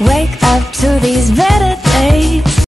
Wake up to these